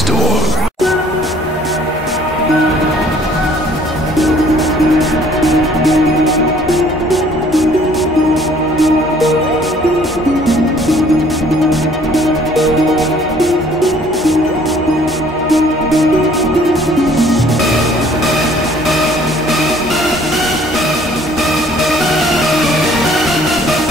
store.